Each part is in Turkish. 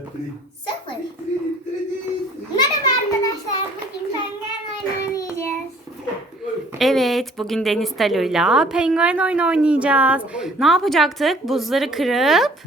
Sıfır. Merhaba arkadaşlar. Bugün penguen oyunu oynayacağız. Evet, bugün Deniz Talu'yla penguen oyunu oynayacağız. Ne yapacaktık? Buzları kırıp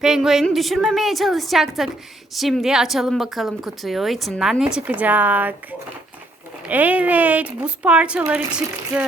pengueni düşürmemeye çalışacaktık. Şimdi açalım bakalım kutuyu. İçinden ne çıkacak? Evet, buz parçaları çıktı.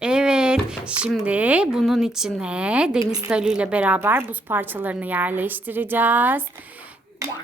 Evet, şimdi bunun içine Deniz Talu ile beraber buz parçalarını yerleştireceğiz.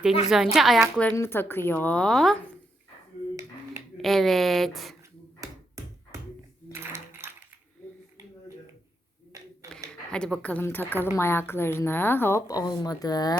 Deniz önce ayaklarını takıyor. Evet. Hadi bakalım takalım ayaklarını. Hop olmadı.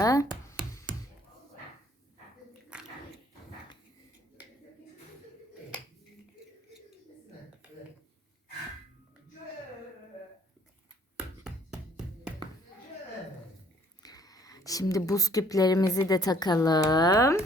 Şimdi buz küplerimizi de takalım.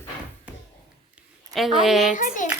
Evet. Hadi.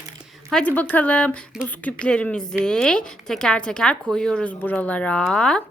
Hadi bakalım buz küplerimizi teker teker koyuyoruz buralara.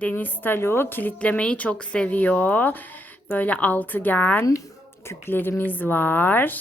Deniz Talu kilitlemeyi çok seviyor. Böyle altıgen küplerimiz var.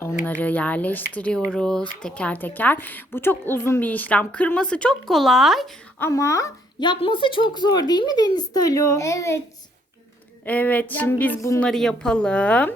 Onları yerleştiriyoruz teker teker. Bu çok uzun bir işlem. Kırması çok kolay ama yapması çok zor değil mi Deniz Talu? Evet. Evet, şimdi biz bunları yapalım.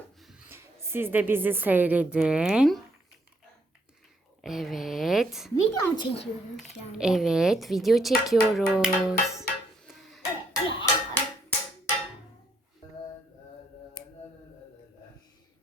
Siz de bizi seyredin. Evet. Video mu çekiyoruz yani? Evet, video çekiyoruz.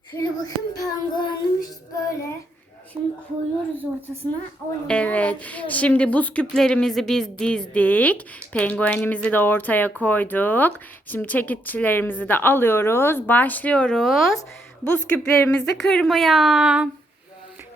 Şöyle bakın penguenimiz böyle. Şimdi koyuyoruz ortasına. Oynamaya Evet. başlıyoruz. Şimdi buz küplerimizi biz dizdik. Penguenimizi de ortaya koyduk. Şimdi çekiçlerimizi de alıyoruz. Başlıyoruz. Buz küplerimizi kırmaya.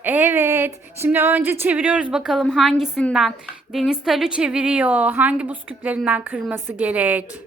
Evet. Şimdi önce çeviriyoruz bakalım hangisinden. Deniz Talu çeviriyor. Hangi buz küplerinden kırması gerek?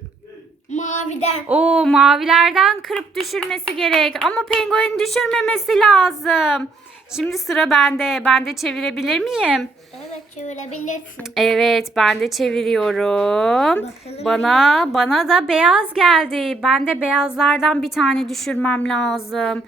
Maviden. O mavilerden kırıp düşürmesi gerek. Ama pengueni düşürmemesi lazım. Şimdi sıra bende. Ben de çevirebilir miyim? Evet çevirebilirsin. Evet, ben de çeviriyorum. Bakalım Bana bana da beyaz geldi. Ben de beyazlardan bir tane düşürmem lazım.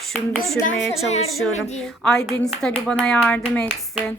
Şunu düşürmeye çalışıyorum. Ay Deniz Talu bana yardım etsin.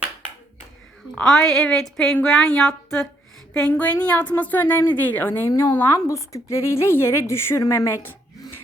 Ay evet penguen yattı. Penguenin yatması önemli değil. Önemli olan buz küpleriyle yere düşürmemek.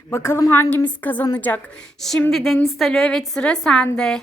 Bakalım hangimiz kazanacak. Şimdi Deniz Talu evet sıra sende.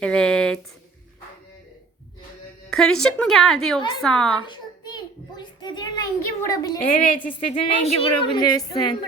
Evet. Karışık mı geldi yoksa? Çok değil. Bu istediğin rengi vurabilirsin. Evet istediğin rengi vurabilirsin.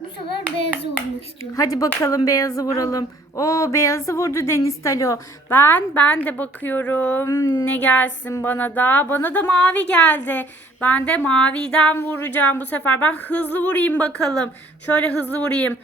Bu sefer beyazı vurmak istiyorum. Hadi bakalım beyazı vuralım. O beyazı vurdu Deniz Talo. Ben ben de bakıyorum. Ne gelsin bana da? Bana da mavi geldi. Ben de maviden vuracağım bu sefer. Ben hızlı vurayım bakalım. Şöyle hızlı vurayım.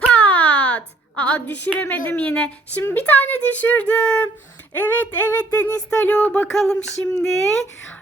Pat! Aa düşüremedim yine. Şimdi bir tane düşürdüm. Evet evet Deniz Talo bakalım şimdi.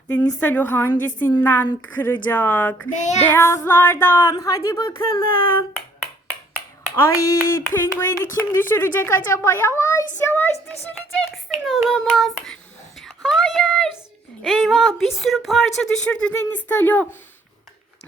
Deniz Talo hangisinden kıracak? Beyaz. Beyazlardan. Hadi bakalım. Ay pengueni kim düşürecek acaba? Yavaş yavaş düşüreceksin olamaz. Hayır. Eyvah bir sürü parça düşürdü Deniz Talo.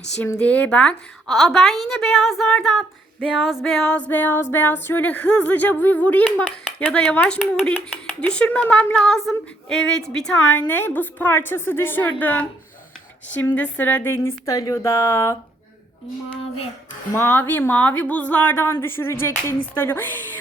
Şimdi ben aa ben yine beyazlardan beyaz beyaz beyaz beyaz şöyle hızlıca bir vurayım mı ya da yavaş mı vurayım düşürmemem lazım. Evet bir tane buz parçası düşürdüm. Şimdi sıra Deniz Talu'da. Mavi. Mavi mavi buzlardan düşürecek Deniz Talu.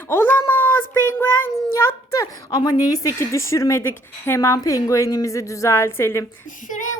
Olamaz penguen yattı. Ama neyse ki düşürmedik. Hemen penguenimizi düzeltelim. Şuraya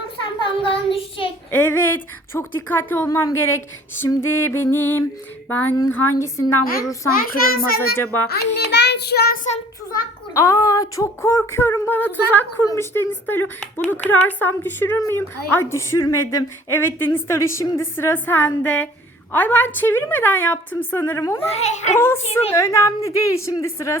penguen düşecek. Evet, çok dikkatli olmam gerek. Şimdi benim ben hangisinden vurursam Ben kırılmaz sana- acaba? Anne ben şu an sana tuzak kurdum. Aa, çok korkuyorum. Bana tuzak, kurdum. kurmuş Deniz Talu. Bunu kırarsam düşürür müyüm? Hayır. Ay düşürmedim. Evet Deniz Talu şimdi sıra sende. Ay ben çevirmeden yaptım sanırım ama Hayır, olsun çevir. önemli değil. Şimdi sıra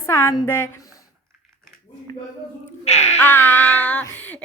sende.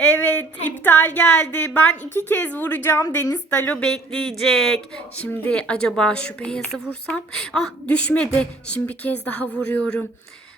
Evet iptal geldi. Ben iki kez vuracağım. Deniz Talo bekleyecek. Şimdi acaba şu beyazı vursam? Ah düşmedi. Şimdi bir kez daha vuruyorum.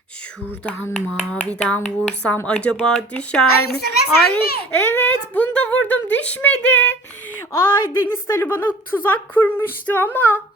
Şuradan maviden vursam acaba düşer mi? Ay evet bunu da vurdum düşmedi. Ay Deniz Talü bana tuzak kurmuştu ama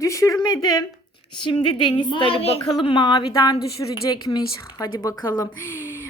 düşürmedim. Şimdi Deniz Mavi. bakalım maviden düşürecekmiş. Hadi bakalım.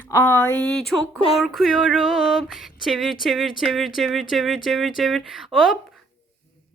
Ay çok korkuyorum. Çevir çevir çevir çevir çevir çevir çevir. Hop.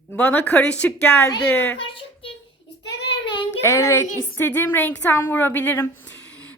Bana karışık geldi. Karışık değil. İstediğin rengi Evet istediğim renkten vurabilirim.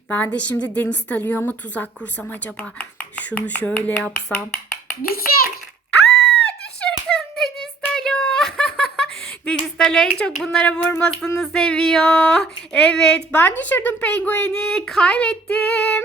Ben de şimdi deniz talıyor mu tuzak kursam acaba? Şunu şöyle yapsam. Düşecek. Aa düşürdüm deniz talo. Deniz talo en çok bunlara vurmasını seviyor. Evet ben düşürdüm pengueni. Kaybettim.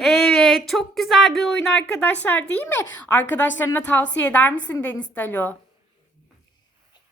evet çok güzel bir oyun arkadaşlar değil mi? Arkadaşlarına tavsiye eder misin Deniz Talo?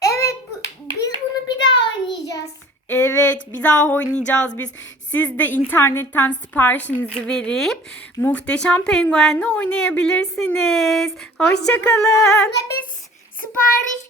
Evet bu- biz bunu bir daha oynayacağız. Evet bir daha oynayacağız biz. Siz de internetten siparişinizi verip muhteşem penguenle oynayabilirsiniz. Hoşçakalın. Ve biz sipariş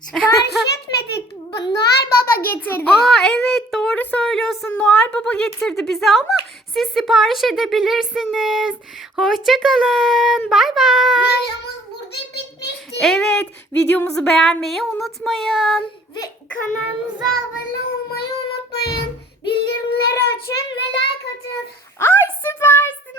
sipariş etmedik. Noel Baba getirdi. Aa evet doğru söylüyorsun. Noel Baba getirdi bize ama siz sipariş edebilirsiniz. Hoşçakalın. Bay bay. Videomuz burada bitmişti. Evet videomuzu beğenmeyi unutmayın. Ve kanalımıza abone olmayı unutmayın. Bildirimleri açın ve like atın. Ay süpersin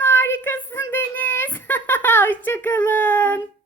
harikasın Deniz. Hoşçakalın.